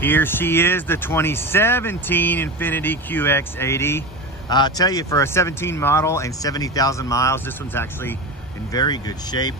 Here she is, the 2017 Infiniti QX80. Uh, I'll tell you, for a 17 model and 70,000 miles, this one's actually in very good shape.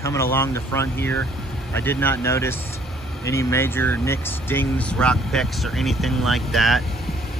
Coming along the front here, I did not notice any major nicks, dings, rock pecks, or anything like that.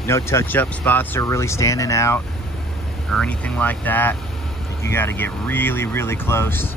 No touch-up spots are really standing out or anything like that. You gotta get really, really close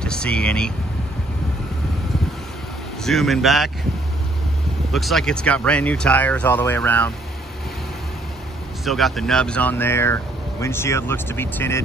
to see any. Zooming back, looks like it's got brand new tires all the way around. Still got the nubs on there. Windshield looks to be tinted.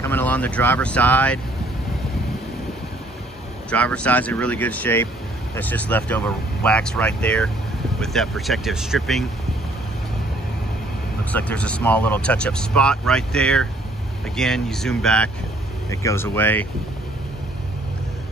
Coming along the driver's side. Driver's side's in really good shape. That's just leftover wax right there with that protective stripping. Looks like there's a small little touch-up spot right there. Again, you zoom back, it goes away.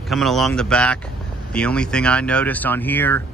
Coming along the back, the only thing I noticed on here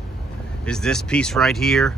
is this piece right here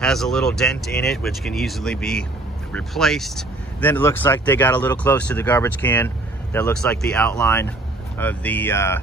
has a little dent in it, which can easily be replaced. Then it looks like they got a little close to the garbage can. That looks like the outline of the uh,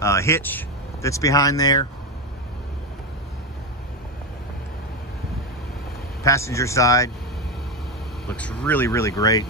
uh, hitch that's behind there. Passenger side looks really, really great.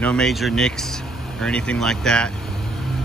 No major nicks or anything like that.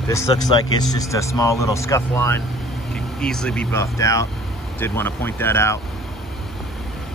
This looks like it's just a small little scuff line. Can easily be buffed out. Did want to point that out.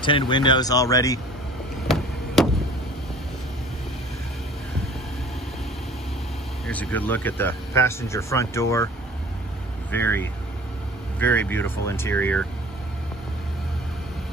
Tinted windows already. Here's a good look at the passenger front door. Very, very beautiful interior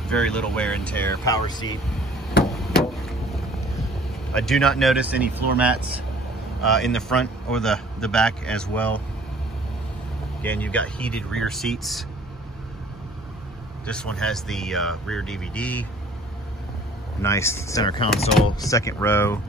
very little wear and tear, power seat. I do not notice any floor mats uh, in the front or the, the back as well. Again, you've got heated rear seats. This one has the uh, rear DVD. Nice center console, second row.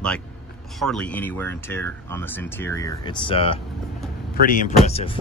Like hardly any wear and tear on this interior. It's uh, pretty impressive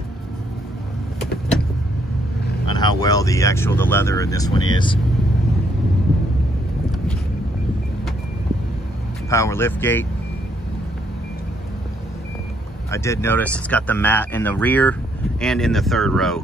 on how well the actual the leather in this one is. Power lift gate. I did notice it's got the mat in the rear and in the third row,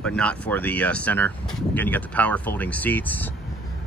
but not for the uh, center. Again, you got the power folding seats.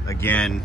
Again,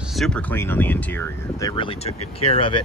super clean on the interior. They really took good care of it.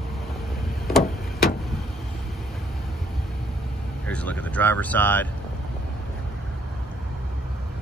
Here's a look at the driver's side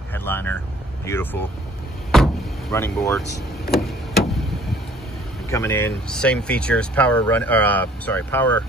headliner, beautiful. Running boards. Coming in, same features, power run, uh, sorry, power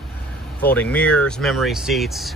folding mirrors, memory seats,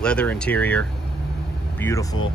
leather interior, beautiful.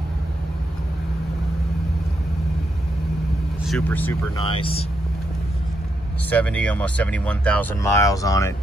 Super, super nice. 70, almost 71,000 miles on it,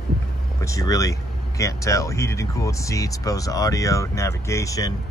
but you really can't tell. Heated and cooled seats, Bose audio, navigation,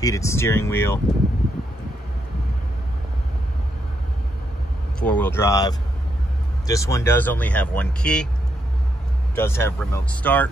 heated steering wheel, four-wheel drive. This one does only have one key, does have remote start.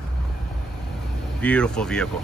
Beautiful vehicle.